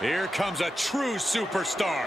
Here comes a true superstar.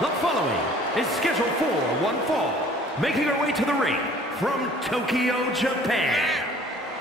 The following is scheduled for one fall, making her way to the ring from Tokyo, Japan,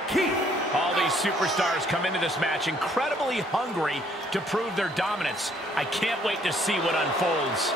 Keith. All these superstars come into this match incredibly hungry to prove their dominance. I can't wait to see what unfolds.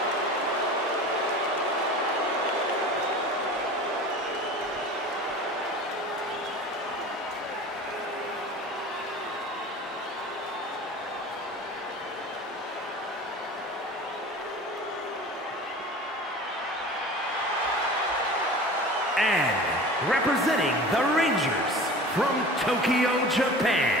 And representing the Rangers from Tokyo, Japan,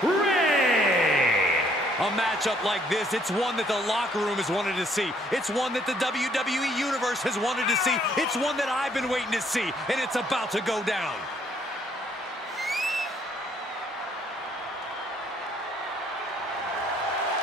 Ray! A matchup like this, it's one that the locker room has wanted to see. It's one that the WWE Universe has wanted to see. It's one that I've been waiting to see, and it's about to go down.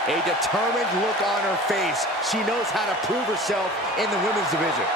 A determined look on her face. She knows how to prove herself in the women's division.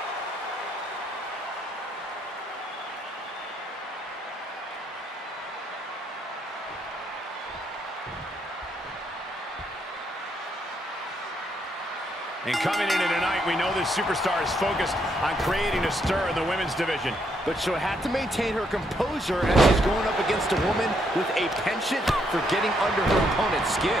And coming into tonight, we know this superstar is focused on creating a stir in the women's division. But she'll have to maintain her composure as she's going up against a woman with a penchant for getting under her opponent's skin.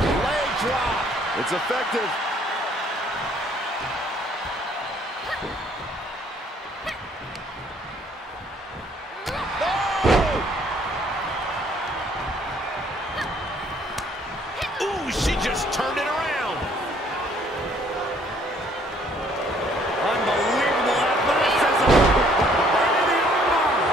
Leg drop. It's effective. Ooh, she just turned it around.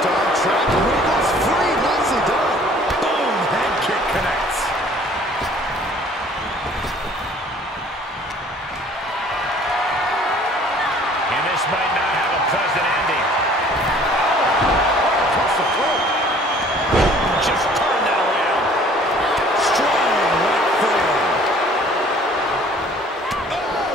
Arm trap wiggles free. Nicely done. Boom, head kick connects. And this might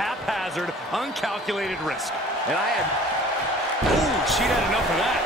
haphazard, uncalculated risk. And I had Ooh, she'd had enough of that.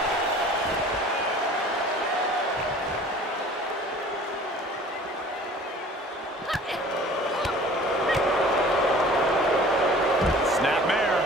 Snapmare.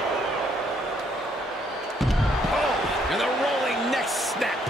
Oh, and the rolling neck snap.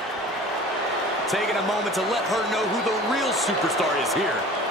Taking a moment to let her know who the real superstar is here.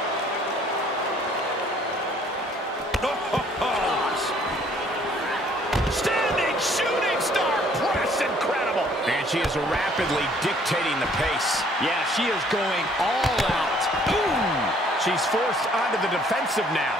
Rapidly dictating the pace. Yeah, she is going all out. Ooh. She's forced onto the defensive now.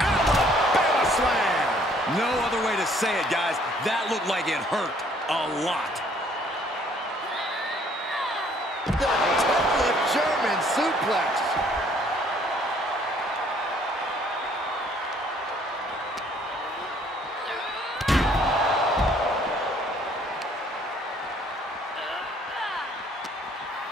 Alabama slam. No other way to say it, guys. That looked like it hurt a lot. The German suplex.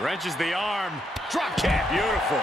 Wrenches the arm. Drop kick. Beautiful.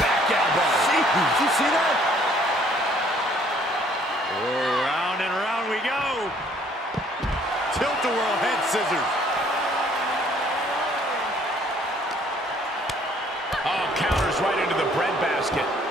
Back elbow. Did you see that? Oh, round and round we go. Tilt-a-whirl head scissors. Oh, counters right into the breadbasket.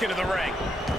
Back into the ring.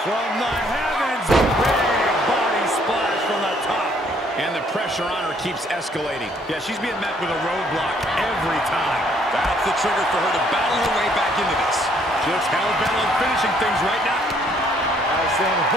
From the heavens, big body splash from the top. And the pressure on her keeps escalating. Yeah, she's being met with a roadblock every time. That's the trigger for her to battle her way back into this. Just hell-bent on finishing things right now. Outstanding.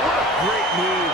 What a great move.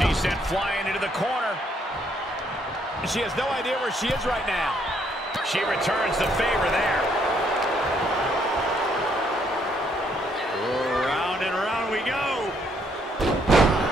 She sent flying into the corner. She has no idea where she is right now. She returns the favor there. Round and round we go.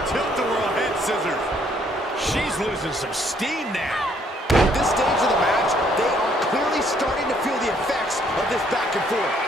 Tilt-a-whirl head scissors. She's losing some steam now. At this stage of the match, they are clearly starting to feel the effects of this back and forth.